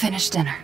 Finish dinner.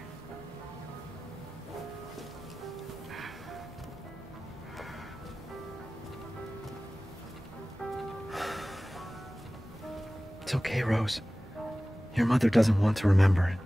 It's okay, Rose. Your mother doesn't want to remember it.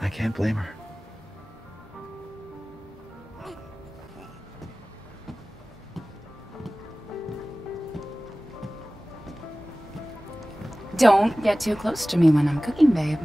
I can't blame her. Don't get too close to me when I'm cooking, babe.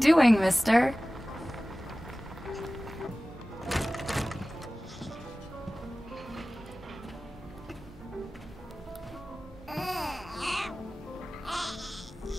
Doing, mister?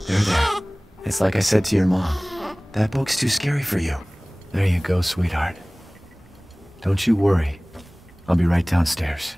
There, there. It's like I said to your mom. That book's too scary for you. There you go, sweetheart. Don't you worry. I'll be right downstairs.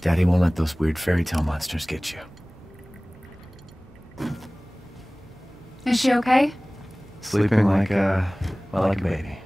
Daddy won't let those weird fairy tale monsters get you. Is she okay? Sleeping like a, well, like a baby.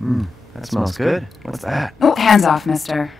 Mmm, that smells good. What's that? Oh, hands off, mister.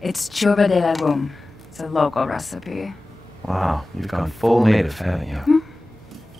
It's ciorbă de legume. It's a local recipe. Wow, you've gone full native, haven't you? Hmm?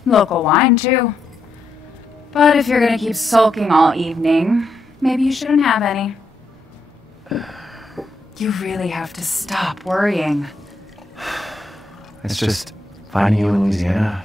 Local wine, too. But if you're gonna keep sulking all evening, maybe you shouldn't have any. You really have to stop worrying. It's just finding you in Louisiana,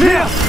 Mia!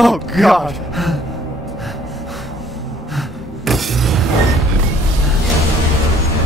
Oh God!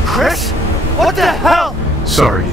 Chris? What the hell? Sorry,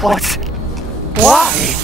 What? Why?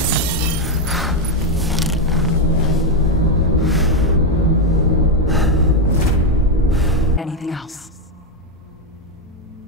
anything else.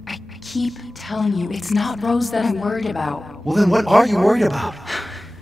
I keep telling you, it's not Rose that I'm worried about. Well, then what are you worried about?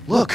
Look,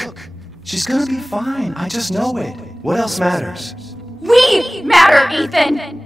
she's gonna be fine. I just know it. What else matters? We matter, Ethan!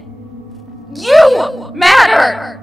You matter!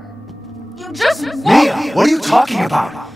You just Mia, what are you talking about?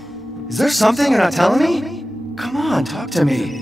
Is there something you're not telling me? Come on, talk to me.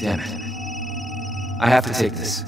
Damn it. I have to take this.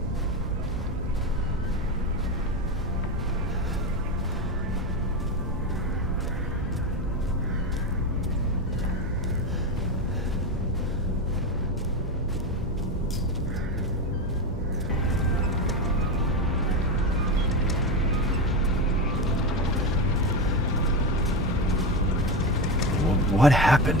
What happened?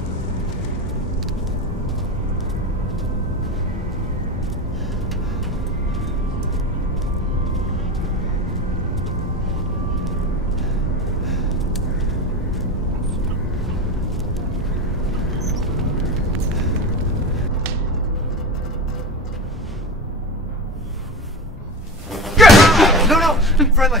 No, no! Friendly!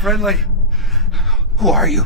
Friendly! Who are you?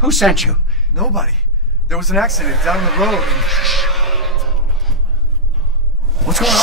Who sent you? Nobody. There was an accident down the road and... What's going on?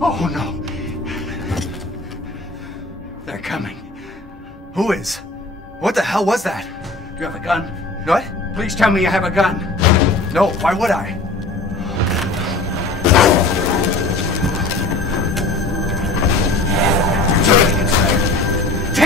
Oh no. They're coming. Who is? What the hell was that? Do you have a gun? What? Please tell me you have a gun. No, why would I?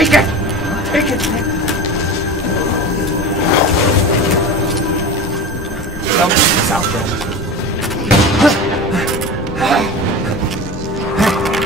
Take it! Take it! Something's out there.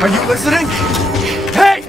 Are you listening? Hey!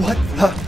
What the?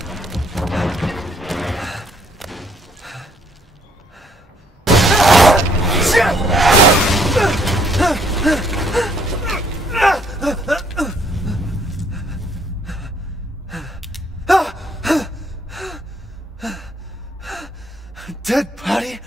Dead body?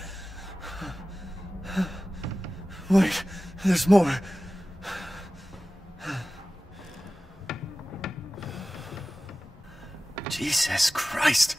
Wait, there's more. Jesus Christ.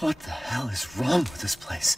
What the hell is wrong with this place?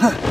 Shit!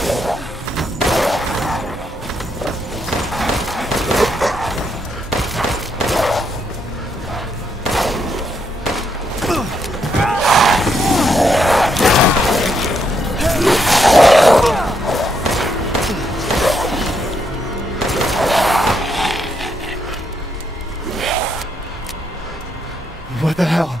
The hell?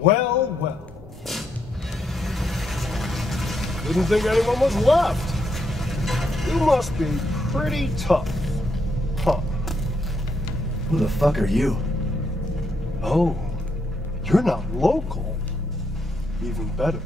Well, well. Didn't think anyone was left. You must be pretty tough. Huh. Who the fuck are you? Oh, you're not local. Even better.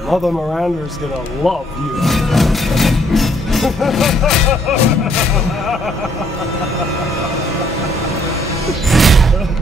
Mother Miranda's gonna love you.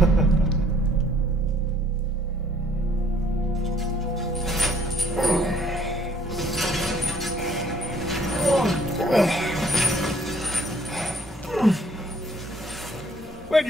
Wait,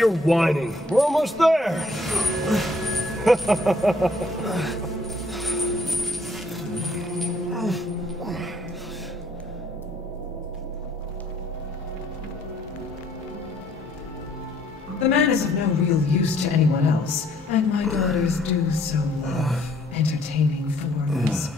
you're whining. We're almost there. The man is of no real use to anyone else, and my daughters do so love entertaining foreigners.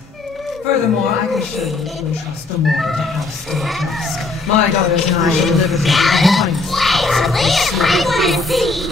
Furthermore, I can assure you that we'll trust the Morgan to house the task. My daughters and I will live with you behind. I wanna see.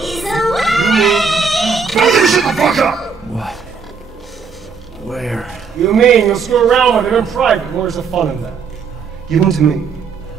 He's away. You shut the fuck up! What? Where? You mean you'll screw around with him in private? Where's the fun in that? Give him to me,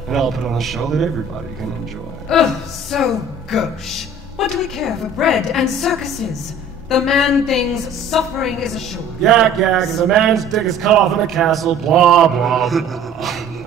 and I'll put on a show that everybody can enjoy. Ugh, so gauche. What do we care for bread and circuses? The man thinks suffering is assured. Yak yak, as a man's dick is cut off in a castle, blah blah blah.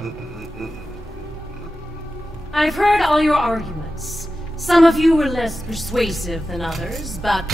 I've heard all your arguments. Some of you were less persuasive than others, but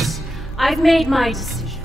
I've made my decision.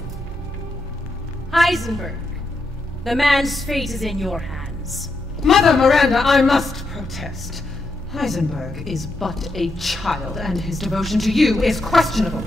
Heisenberg, the man's fate is in your hands. Mother Miranda, I must protest. Heisenberg is but a child, and his devotion to you is questionable.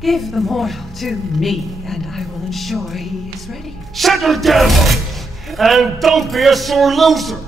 Give the mortal to me, and I will ensure he is ready. Shut your damn mouth! And don't be a sore loser!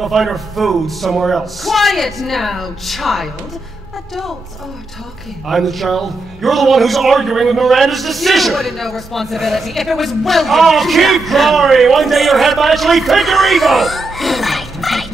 Go find her food somewhere else. Quiet now, child. Adults are talking. I'm the child. You're the one who's arguing with Miranda's decision. You decision. wouldn't know responsibility if it was well. Oh, ah, keep glory! One day your head might actually fit your ego!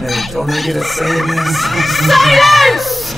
Hey, don't I get a say in this? Silence!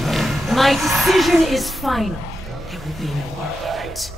My decision is final. There will be no more argument.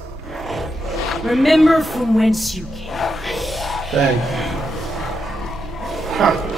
Remember from whence you came. Thank you.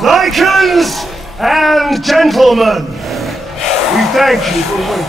Lycans and gentlemen, we thank you for waiting.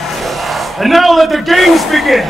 And now let the games begin!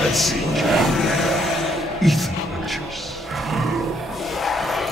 Let's see. Ethan Pictures.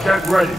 Get ready.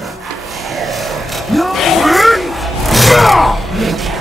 Ten,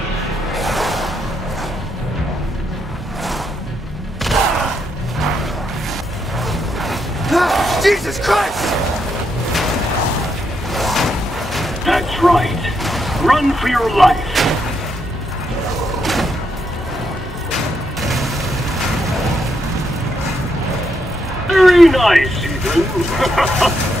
Very nice, Ethan.